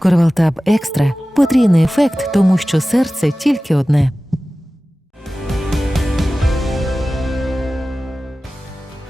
Корвалтаб Екстра потрійний ефект, тому що серце тільки одне.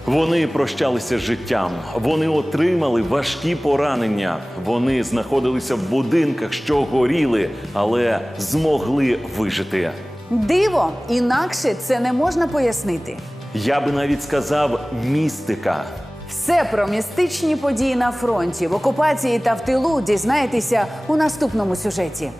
Вони прощалися з життям, вони отримали важкі поранення. Вони знаходилися в будинках, що горіли, але змогли вижити. Диво, інакше це не можна пояснити. Я би навіть сказав містика. Все про містичні події на фронті, в окупації та в тилу дізнаєтеся у наступному сюжеті.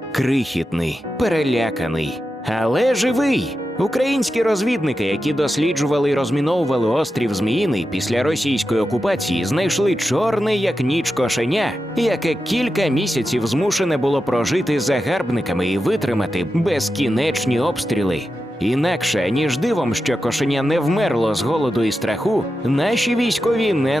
крихітний, переляканий, але живий. Українські розвідники, які досліджували і розміновували острів Зміїний після російської окупації, знайшли чорне як ніч кошеня, яке кілька місяців змушене було прожити загарбниками і витримати безкінечні обстріли. Інакше ніж дивом, що кошеня не вмерло з голоду і страху, наші військові не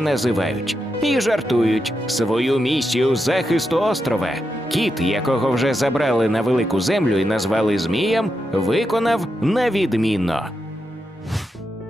називають і жартують свою місію захисту острова. Кіт, якого вже забрали на велику землю і назвали Змієм, виконав на відмінно.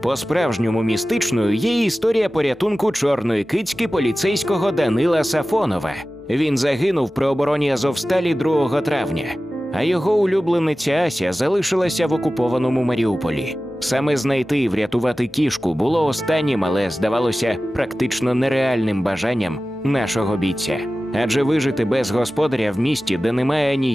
По-справжньому містичною є історія порятунку чорної кицьки поліцейського Данила Сафонова. Він загинув при обороні Азовсталі 2 травня, а його улюблениця Ася залишилася в окупованому Маріуполі. Саме знайти і врятувати кішку було останнім, але здавалося практично нереальним бажанням нашого бійця. Адже вижити без господаря в місті, де немає ані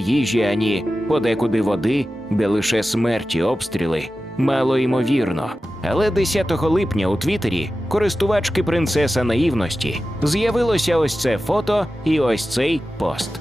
їжі, ані подекуди води, де лише смерті, обстріли, мало ймовірно. Але 10 липня у Твіттері користувачки принцеса наївності з'явилося ось це фото і ось цей пост.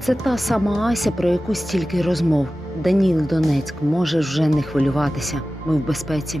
Це та сама Ася, про яку стільки розмов. Даніл Донецьк, можеш вже не хвилюватися. Ми в безпеці.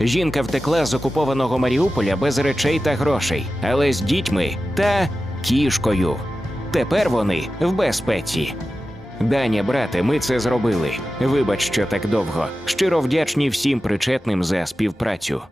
Жінка втекла з окупованого Маріуполя без речей та грошей, але з дітьми та кішкою. Тепер вони в безпеці. Даня, брате, ми це зробили. Вибач, що так довго. Щиро вдячні всім причетним за співпрацю.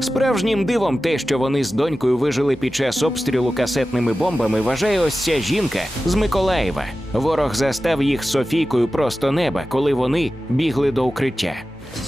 Справжнім дивом те, що вони з донькою вижили під час обстрілу касетними бомбами, вважає ось ця жінка з Миколаєва. Ворог застав їх з Софійкою просто неба, коли вони бігли до укриття.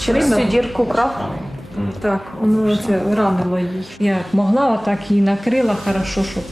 Через цю дірку крав. Так, воно це ранило її. Я могла, отак її накрила, хорошо, щоб.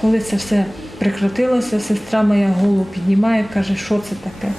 Коли це все прекратилося, сестра моя голову піднімає, каже, що це таке.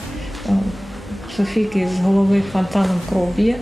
Софійки з голови фонтаном кров б'є.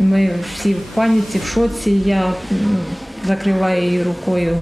Ми всі в паніці, в шоці, я закриваю її рукою.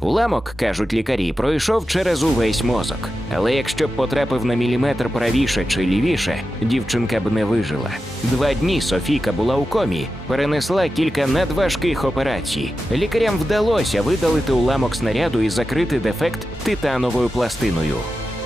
Уламок, кажуть лікарі, пройшов через увесь мозок. Але якщо б потрапив на міліметр правіше чи лівіше, дівчинка б не вижила. Два дні Софійка була у комі, перенесла кілька надважких операцій. Лікарям вдалося видалити уламок снаряду і закрити дефект титановою пластиною.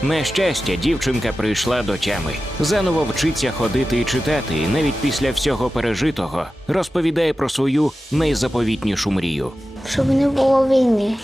На щастя, дівчинка прийшла до тями. Заново вчиться ходити і читати, і навіть після всього пережитого розповідає про свою найзаповітнішу мрію. щоб не було війни.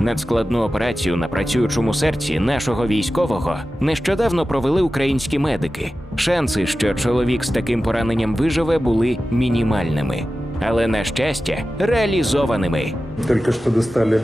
Надскладну операцію на працюючому серці нашого військового нещодавно провели українські медики. Шанси, що чоловік з таким пораненням виживе, були мінімальними, але на щастя, реалізованими. Только что достали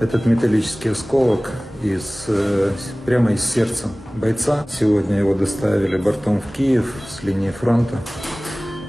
этот металлический осколок из, э, прямо из сердца бойца. Сегодня его доставили бортом в Киев с линии фронта.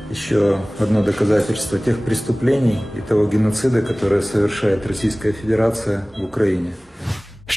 Еще одно доказательство тех преступлений и того геноцида, которое совершает Российская Федерация в Украине.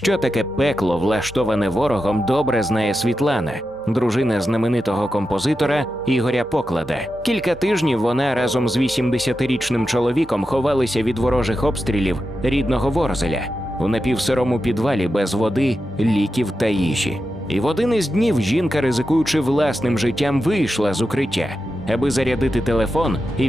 Що таке пекло, влаштоване ворогом, добре знає Світлана, дружина знаменитого композитора Ігоря Поклада. Кілька тижнів вона разом з 80-річним чоловіком ховалися від ворожих обстрілів рідного Ворзеля у напівсирому підвалі без води, ліків та їжі. І в один із днів жінка, ризикуючи власним життям, вийшла з укриття, аби зарядити телефон і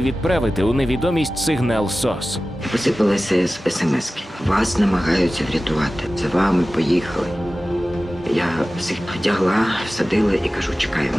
відправити у невідомість сигнал СОС. Посипалися з смски. Вас намагаються врятувати. За вами поїхали. Я всіх одягла, всадила і кажу, чекаємо.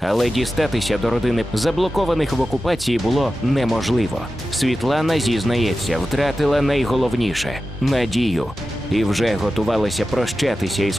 Але дістатися до родини заблокованих в окупації було неможливо. Світлана зізнається, втратила найголовніше надію і вже готувалася прощатися із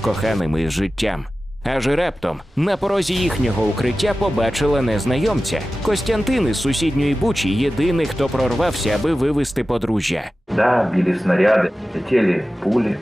і з життям. Аж раптом на порозі їхнього укриття побачила незнайомця. Костянтин із сусідньої бучі єдиний, хто прорвався, аби вивести подружжя. Да, били снаряды, летели пули,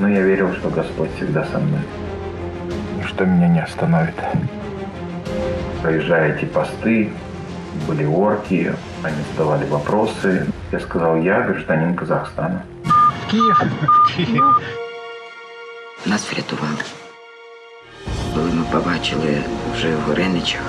но я верил, что Господь всегда со мной. И что меня не остановит. Проезжая эти посты, были орки, они задавали вопросы. Я сказал, я гражданин Казахстана. Нас врятували. Побачили вже в Гореничах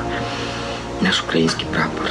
наш український прапор,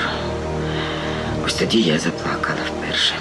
ось тоді я заплакала вперше.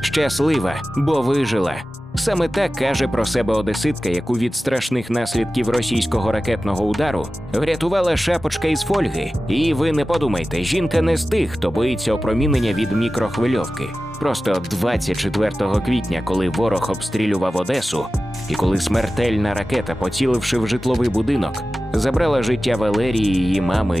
Щаслива, бо вижила. Саме так каже про себе одеситка, яку від страшних наслідків російського ракетного удару врятувала шапочка із фольги. І ви не подумайте, жінка не з тих, хто боїться опромінення від мікрохвильовки. Просто 24 квітня, коли ворог обстрілював Одесу, і коли смертельна ракета, поціливши в житловий будинок, забрала життя Валерії, її мами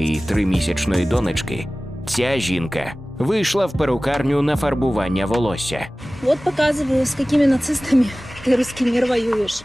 і тримісячної донечки. Ця жінка вийшла в перукарню на фарбування волосся. Вот показываю, с какими нацистами ты русский мир воюешь.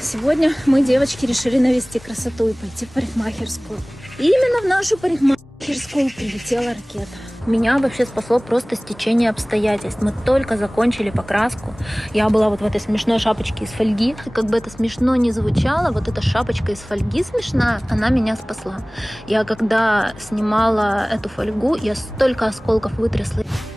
Сегодня мы, девочки, решили навести красоту и пойти в парикмахерскую. И именно в нашу парикмахерскую прилетела ракета. Меня вообще спасло просто стечение обстоятельств. Мы только закончили покраску. Я была вот в этой смешной шапочке из фольги. И Как бы это смешно не звучало, вот эта шапочка из фольги смешная, она меня спасла. Я когда снимала эту фольгу, я столько осколков вытрясла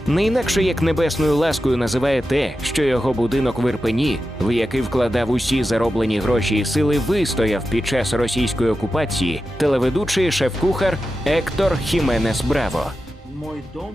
Не інакше як небесною ласкою називає те, що його будинок в Ірпені, в який вкладав усі зароблені гроші і сили, вистояв під час російської окупації телеведучий шеф-кухар Ектор Хіменес Браво.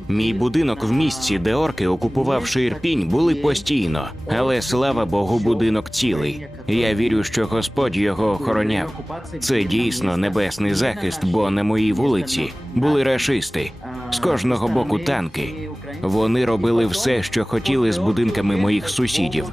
Мій будинок в місці, де орки, окупувавши Ірпінь, були постійно, але слава Богу, будинок цілий. Я вірю, що Господь його охороняв. Це дійсно небесний захист, бо на моїй вулиці були рашисти. З кожного боку танки. Вони робили все, що хотіли з будинками моїх сусідів,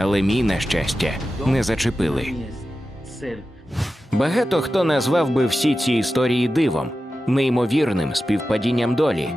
але мій, на щастя, не зачепили. Багато хто назвав би всі ці історії дивом, неймовірним співпадінням долі.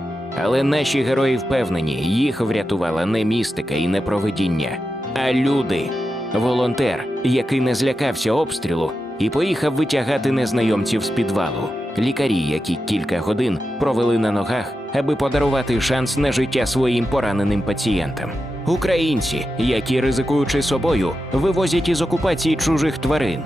Але наші герої впевнені, їх врятувала не містика і не провидіння, а люди. Волонтер, який не злякався обстрілу і поїхав витягати незнайомців з підвалу. Лікарі, які кілька годин провели на ногах, аби подарувати шанс на життя своїм пораненим пацієнтам. Українці, які ризикуючи собою, вивозять із окупації чужих тварин.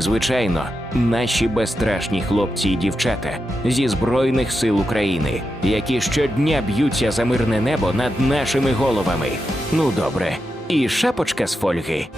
Звичайно, наші безстрашні хлопці і дівчата зі Збройних сил України, які щодня б'ються за мирне небо над нашими головами. Ну добре, і шапочка з фольги.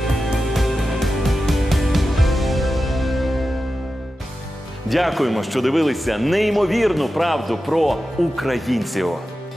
Дякуємо, що дивилися неймовірну правду про українців.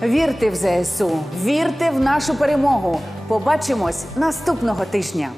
Вірте в ЗСУ, вірте в нашу перемогу. Побачимось наступного тижня.